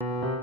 you